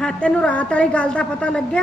ਹਾਂ, ਤੈਨੂੰ ਰਾਤ ਵਾਲੀ ਗੱਲ ਦਾ ਪਤਾ ਲੱਗਿਆ?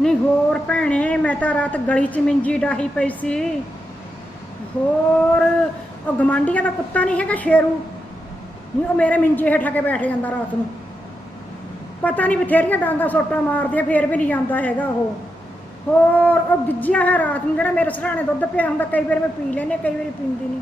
ਨਹੀਂ ਹੋਰ ਭੈਣੇ, ਮੈਂ ਤਾਂ ਰਾਤ ਗਲੀ 'ਚ ਮਿੰਜੀ ਡਾਹੀ ਪਈ ਸੀ। ਹੋਰ, ਉਹ ਗਮਾਂਡੀਆਂ ਦਾ ਕੁੱਤਾ ਨਹੀਂ ਹੈਗਾ ਸ਼ੇਰੂ? ਨਹੀਂ ਉਹ ਮੇਰੇ ਮਿੰਜੇ ਹੇਠ ਕੇ ਬੈਠ ਜਾਂਦਾ ਰਾਤ ਨੂੰ। ਪਤਾ ਨਹੀਂ ਬਥੇਰੀਆਂ ਡਾਂਗਾ ਸੋਟਾ ਮਾਰਦੀਆਂ ਫੇਰ ਵੀ ਨਹੀਂ ਜਾਂਦਾ ਹੈਗਾ ਉਹ। ਹੋਰ, ਉਹ ਗਿੱਜਿਆ ਹੈ ਰਾਤ ਨੂੰ ਜਿਹੜਾ ਮੇਰੇ ਸਰਾਣੇ ਦੁੱਧ ਪਿਆ ਹੁੰਦਾ, ਕਈ ਵਾਰ ਮੈਂ ਪੀ ਲੈਨੇ ਕਈ ਵਾਰੀ ਪੀਂਦੀ ਨਹੀਂ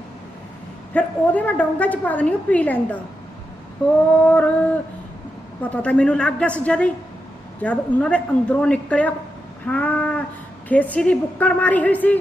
ਫਿਰ ਉਹਦੇ ਮੈਂ ਡੋਂਗਾ ਚ ਪਾ ਦੇਣੀ ਉਹ ਪੀ ਲੈਂਦਾ। ਹੋਰ ਪਤਾ ਤਾਂ ਮੈਨੂੰ ਲੱਗ ਗਿਆ ਸੀ ਜਦ ਹੀ, ਜਦ ਉਹਨਾਂ ਦੇ ਅੰਦਰੋਂ ਨਿਕਲਿਆ, ਹਾਂ, ਖੇਸੀ ਦੀ ਬੁੱਕੜ ਮਾਰੀ ਹੋਈ ਸੀ।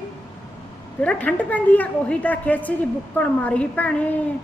ਜਿਹੜਾ ਠੰਡ ਪੈਂਦੀ ਆ, ਉਹੀ ਤਾਂ ਖੇਸੀ ਦੀ ਬੁੱਕੜ ਮਾਰੀ ਸੀ ਭੈਣੇ।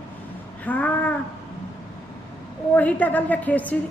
ਹਾਂ, ਉਹੀ ਤਾਂ ਗੱਲ ਜੇ ਖੇਸੀ ਦੀ,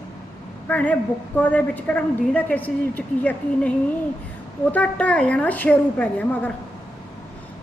ਭੈਣੇ, ਬੁੱਕੋ ਦੇ ਵਿੱਚ ਕਿਹੜਾ ਹੁੰਦੀ ਦਾ ਖੇਸੀ ਦੀ ਵਿੱਚ ਕੀ ਆ, ਕੀ ਨਹੀਂ। ਉਹ ਤਾਂ ਢਹਿ ਜਾਣਾ, ਸ਼ੇਰੂ ਪੈ ਗਿਆ ਮਗਰ।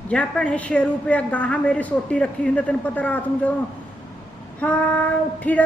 ਜਾਂ ਭੈਣੇ, ਸ਼ੇਰੂ ਪਿਆ, ਗਾਹਾਂ ਮੇਰੀ ਸੋਟੀ ਰੱਖੀ ਹੁੰਦੀ ਤੈਨੂੰ ਪਤਾ ਰਾਤ ਨੂੰ ਜਦੋਂ ਹਾਂ, ਉੱਠੀ ਦਾ,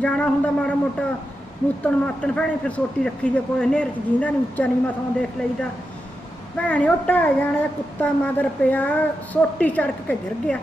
ਜਾਣਾ ਹੁੰਦਾ ਮਾੜਾ ਮੋਟਾ। ਮੂਤਣ ਮਾਤਣ ਭੈਣੇ, ਫਿਰ ਸੋਟੀ ਰੱਖੀ ਜੇ ਕੋਈ ਹਨੇਰ ਚ ਜਿੰਦਾ ਨਹੀਂ ਉੱਚਾ ਨਹੀਂ ਮਥਾਂ ਦੇਖ ਲਈਦਾ। ਭੈਣੇ, ਉਹ ਢਾਹ ਜਾਣਾ, ਕੁੱਤਾ ਮਗਰ ਪਿਆ, ਸੋਟੀ ਚੜਕ ਕੇ ਗਿਰ ਗਿਆ।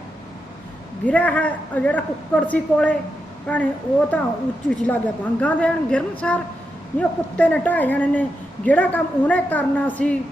ਗਿਰਿਆ ਹੈ, ਉਹ ਜਿਹੜਾ ਕੁੱਕੜ ਸੀ ਕੋਲੇ, ਭੈਣੇ, ਉਹ ਤਾਂ ਉੱਚੀ ਉੱਚੀ ਲੱਗ ਗਿਆ। ਬਾਂਗਾ ਦੇਣ ਗਿਰਨ ਸਾਰ ਨਹੀਂ ਉਹ ਕੁੱਤੇ ਨੇ ਢਾਹ ਜਾਣੇ ਨੇ। ਜਿਹੜਾ ਕੰਮ ਉਹਨੇ ਕਰਨਾ ਸੀ,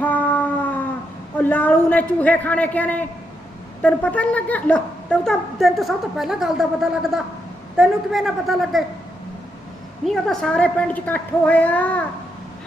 ਹਾਂ, ਉਹ ਲਾਲੂ ਨੇ ਚੂਹੇ ਖਾਣੇ ਕਿਆ ਨੇ? ਤੈਨੂੰ ਪਤਾ ਨਹੀਂ ਲੱਗਿਆ? ਲੈ, ਤੈਨੂੰ ਤਾਂ ਤੈਨੂੰ ਤਾਂ ਸਭ ਤੋਂ ਪਹਿਲਾਂ ਗੱਲ ਦਾ ਪਤਾ ਲੱਗਦਾ। ਤੈਨੂੰ ਕਿਵੇਂ ਨਾ ਪਤਾ ਲੱਗੇ? ਨਹੀਂ ਉਹ ਤਾਂ ਸਾਰੇ ਪਿੰਡ 'ਚ ਇਕੱਠ ਹੋਇਆ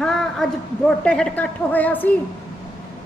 ਹਾਂ, ਅੱਜ ਗੋਟੇ ਹੇਠ ਇਕੱਠ ਹੋਇਆ ਸੀ।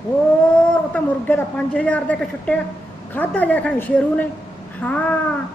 ਹੋਰ, ਉਹ ਤਾਂ ਮੁਰਗੇ ਦਾ 5000 ਦੇ ਕੇ ਛੁੱਟਿਆ। ਖਾਦਾ ਜਾ ਖਣੀ ਸ਼ੇਰੂ ਨੇ। ਹਾਂ,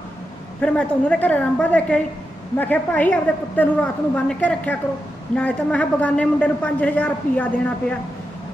ਫਿਰ ਮੈਂ ਤਾਂ ਉਹਨਾਂ ਦੇ ਘਰੇ ਰਾਂਬਾ ਦੇ ਕੇ ਆਈ। ਮੈਂ ਕਿਹਾ, ਭਾਈ, ਆਪਦੇ ਕੁੱਤੇ ਨੂੰ ਰਾਤ ਨੂੰ ਬੰਨ ਕੇ ਰੱਖਿਆ ਕਰੋ। ਨਾ ਤਾਂ ਮੈਂ ਕਿਹਾ, ਬਗਾਨੇ ਮੁੰਡੇ ਨੂੰ 5000 ਰੁਪਿਆ ਦੇਣਾ ਪਿਆ।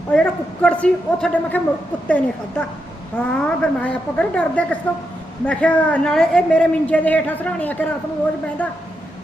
ਉਹ ਜਿਹੜਾ ਕੁੱਕੜ ਸੀ, ਉਹ ਤੁਹਾਡੇ ਮੈਂ ਕਿਹਾ, ਮੁਰ- ਕੁੱਤੇ ਨੇ ਖਾਦਾ ਹਾਂ, ਫਿਰ ਮੈਂ ਆਪਾਂ ਕਰ ਡਰਦੇ ਕਿਸ ਤੋਂ? ਮੈਂ ਕਿਹਾ, ਨਾਲੇ ਇਹ ਮੇਰੇ ਮਿੰਜੇ ਦੇ ਹੇਠਾਂ ਸਰਾਣੇ ਆ ਕੇ ਰਾਤ ਨੂੰ ਰੋਜ਼ ਬਹਿੰਦਾ,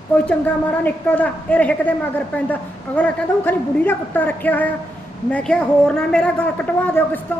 ਕੋਈ ਚੰਗਾ ਮਾੜਾ ਨਿਕਲਦਾ, ਇਹ ਰਹਿਕ ਦੇ ਮਗਰ ਪੈਂਦਾ। ਅਗਲਾ ਕਹਿੰਦਾ, ਉਹ ਖਾਲੀ ਬੁੜੀ ਦਾ ਕੁੱਤਾ ਰੱਖਿਆ ਹੋਇਆ। ਮੈਂ ਕਿਹਾ, ਹੋਰ ਨਾ ਮੇਰਾ ਗਲ ਕਟਵਾ ਦਿਓ ਕਿਸ ਤੋਂ?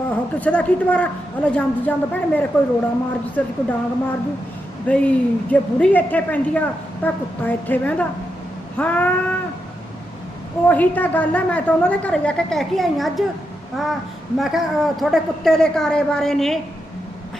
ਆਹੋ, ਕਿਸੇ ਦਾ ਕੀ ਦੁਬਾਰਾ? ਅਲਾ ਜਾਂਦੀ ਜਾਂਦਾ ਭੈਣ, ਮੇਰੇ ਕੋਈ ਰੋੜਾ ਮਾਰ ਜੂ, ਸਿਰ ਕੋਈ ਡਾਂਗ ਮਾਰ ਜੂ। ਬਈ, ਜੇ ਬੁੜੀ ਇੱਥੇ ਪੈਂਦੀ ਆ, ਤਾਂ ਕੁੱਤਾ ਇੱਥੇ ਬਹਿੰਦਾ। ਹਾਂ, ਉਹੀ ਤਾਂ ਗੱਲ ਹੈ ਮੈਂ ਤਾਂ ਉਹਨਾਂ ਦੇ ਘਰੇ ਜਾ ਕੇ ਕਹਿ ਕੇ ਆਈ ਹਾਂ ਅੱਜ। ਹਾਂ ਮੈਂ ਕਿਹਾ ਅਹ, ਤੁਹਾਡੇ ਕੁੱਤੇ ਦੇ ਕਾਰੇ ਬਾਰੇ ਨੇ।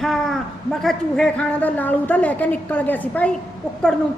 ਹਾਂ ਮੈਂ ਕਿਹਾ ਚੂਹੇ ਖਾਣਾ ਦਾ ਲਾਲੂ ਤਾਂ ਲੈ ਕੇ ਨਿਕਲ ਗਿਆ ਸੀ ਭਾਈ ਉੱਕੜ ਨੂੰ।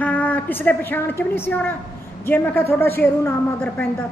ਹਾਂ ਕਿਸੇ ਦੇ ਪਛਾਣ ਚ ਵੀ ਨਹੀਂ ਸੀ ਆਉਣਾ। ਜੇ ਮੈਂ ਕਿਹਾ ਤੁਹਾਡਾ ਸ਼ੇਰੂ ਨਾ ਮਗਰ ਪੈਂਦਾ।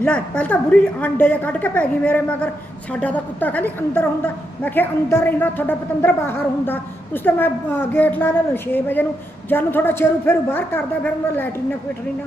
ਲੈ ਪਹਿਲਾਂ ਤਾਂ ਬੁਰੀ ਆਂਡੇ ਜੇ ਕੱਢ ਕੇ ਪੈ ਗਈ ਮੇਰੇ ਮਗਰ। ਸਾਡਾ ਤਾਂ ਕੁੱਤਾ ਕਹਿੰਦੀ ਅੰਦਰ ਹੁੰਦਾ। ਮੈਂ ਕਿਹਾ ਅੰਦਰ ਰਹਿੰਦਾ ਤੁਹਾਡਾ ਪਤੰਦਰ ਬਾਹਰ ਹੁੰਦਾ। ਉਸ ਤੇ ਮੈਂ ਅਹ, ਗੇਟ ਲਾ ਲੈਣਾ 6 ਵਜੇ ਨੂੰ। ਜਦ ਨੂੰ ਤੁਹਾਡਾ ਸ਼ੇਰੂ ਫੇਰੂ ਬਾਹਰ ਕਰਦਾ ਫਿਰ ਉਹਨਾਂ ਲੈਟਰੀਨ ਫਿਟਰੀਨ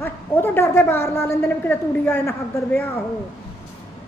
ਹਾਂ ਉਹ ਤਾਂ ਡਰਦੇ ਬਾਹਰ ਲਾ ਲੈਂਦੇ ਨੇ ਵੀ ਕਿਤੇ ਤੂੜੀ ਵਾਲੇ ਨਾ ਹੱਗਰ ਵਿਆਹ ਹੋ।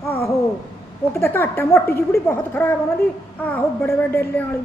ਆਹੋ ਉਹ ਕਿਤੇ ਘੱਟ ਆ ਮੋਟੀ ਜਿਹੀ ਕੁੜੀ ਬਹੁਤ ਖਰਾਬ ਉਹਨਾਂ ਦੀ। ਆਹੋ ਬੜੇ ਬੜੇ ਡੇਲਿਆਂ ਵਾਲੀ।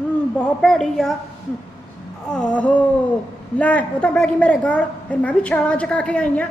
ਹੂੰ ਬਹੁਤ ਭੈੜੀ ਆ। ਆਹੋ ਲੈ ਉਹ ਤਾਂ ਬਹਿ ਗਈ ਮੇਰੇ ਗਾਲ। ਫਿਰ ਮੈਂ ਵੀ ਛਾਲਾਂ ਚਕਾ ਕੇ ਆਈ ਆ।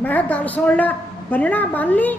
ਮੈਂ ਕਿਹਾ ਗੱਲ ਸੁਣ ਲੈ ਬੰਨਣਾ ਬੰਨ ਲਈ।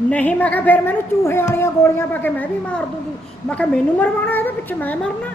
ਨਹੀਂ ਮੈਂ ਕਿਹਾ ਫਿਰ ਮੈਨੂੰ ਚੂਹੇ ਵਾਲੀਆਂ ਗੋਲੀਆਂ ਪਾ ਕੇ ਮੈਂ ਵੀ ਮਾਰ ਦੂੰਗੀ। ਮੈਂ ਕਿਹਾ ਮੈਨੂੰ ਮਰਵਾਉਣਾ ਇਹਦੇ ਪਿੱਛੇ ਮੈਂ ਮਰਨਾ।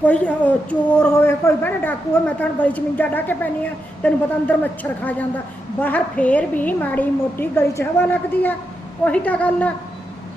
ਕੋਈ ਅਹ, ਚੋਰ ਹੋਵੇ ਕੋਈ ਭੈਣੇ ਡਾਕੂ ਹੋਵੇ ਮੈਂ ਤਾਂ ਗਲੀ ਚ ਮਿੰਜਾ ਡਾ ਕੇ ਪੈਣੀ ਆ। ਤੈਨੂੰ ਪਤਾ ਅੰਦਰ ਮੱਛਰ ਖਾ ਜਾਂਦਾ। ਬਾਹਰ ਫੇਰ ਵੀ ਮਾੜੀ ਮੋਟੀ ਗਲੀ ਚ ਹਵਾ ਲੱਗਦੀ ਆ। ਉਹੀ ਤਾਂ ਗੱਲ ਆ।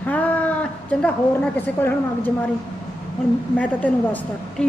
ਹਾਂ, ਚੰਗਾ, ਹੋਰ ਨਾ ਕਿਸੇ ਕੋਲ ਹੁਣ ਮੰਗ ਜਮਾਰੀ। ਹੁਣ ਮੈਂ ਤਾਂ ਤੈਨੂੰ ਦੱਸਤਾ। ਠੀਕ